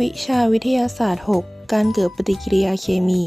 วิชาวิทยาศาสตร์ 6 การเกิดปฏิกิริยาเคมี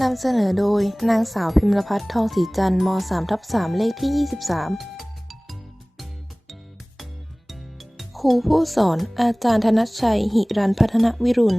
นำเสนอโดยนางสาวพิมรพัฒน์ทองศรีจันทร์ม3ทับ3เลขที่ 23 ครูผู้สอนอาจารย์ธนชชัย หิรันพัฒนวิรุณ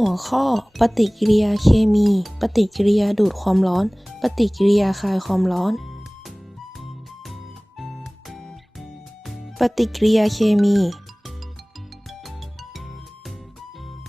หัวข้อ ปฏิกิริยาเคมี ปฏิกิริยาดูดความร้อน ปฏิกิริยาคายความร้อน ปฏิกิริยาเคมี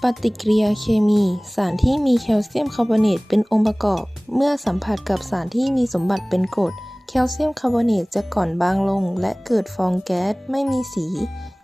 ปฏิกิริยาเคมี สารที่มีแคลเซียมคาร์บอเนตเป็นองค์ประกอบ เมื่อสัมผัสกับสารที่มีสมบัติเป็นกรดแคลเซียมคาร์บอเนตจะก่อนบางลง และเกิดฟองแก๊สไม่มีสี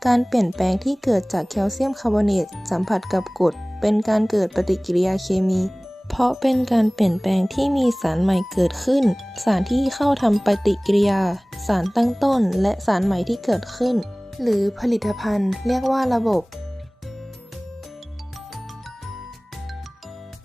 การเปลี่ยนแปลงที่เกิดจากแคลเซียมคาร์บอเนตสัมผัสกับกรด เป็นการเกิดปฏิกิริยาเคมี เพราะเป็นการเปลี่ยนแปลงที่มีสารใหม่เกิดขึ้น สารที่เข้าทำปฏิกิริยา สารตั้งต้น และสารใหม่ที่เกิดขึ้น หรือผลิตภัณฑ์เรียกว่าระบบ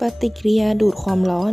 ปฏิกิริยาดูดความร้อน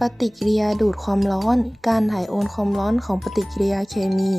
ปฏิกิริยาดูดความร้อน การถ่ายโอนความร้อนของปฏิกิริยาเคมี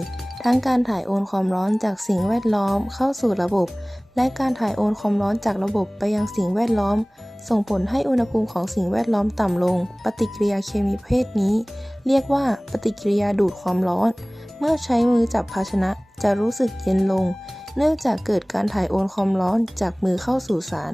ทั้งการถ่ายโอนความร้อนจากสิ่งแวดล้อมเข้าสู่ระบบ และการถ่ายโอนความร้อนจากระบบไปยังสิ่งแวดล้อม ส่งผลให้อุณหภูมิของสิ่งแวดล้อมต่ำลง ปฏิกิริยาเคมีประเภทนี้ เรียกว่าปฏิกิริยาดูดความร้อน เมื่อใช้มือจับภาชนะจะรู้สึกเย็นลง เนื่องจากเกิดการถ่ายโอนความร้อนจากมือเข้าสู่สาร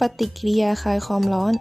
ปฏิกิริยาคลายความร้อน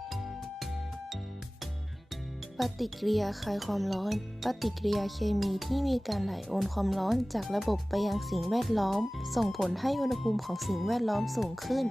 ฏิกิริยาคลายความร้อน ปฏิกิริยาเคมีที่มีการถ่ายโอนความร้อนจากระบบไปยังสิ่งแวดล้อม ส่งผลให้อุณหภูมิของสิ่งแวดล้อมสูงขึ้น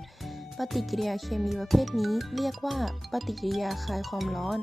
ปฏิกิริยาเคมีประเภทนี้เรียกว่า ปฏิกิริยาคลายความร้อน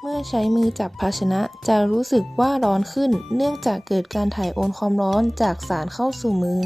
เมื่อใช้มือจับภาชนะจะรู้สึกว่าร้อนขึ้น เนื่องจากเกิดการถ่ายโอนความร้อนจากสารเข้าสู่มือ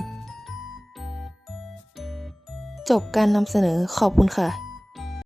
จบการนำเสนอขอบคุณค่ะ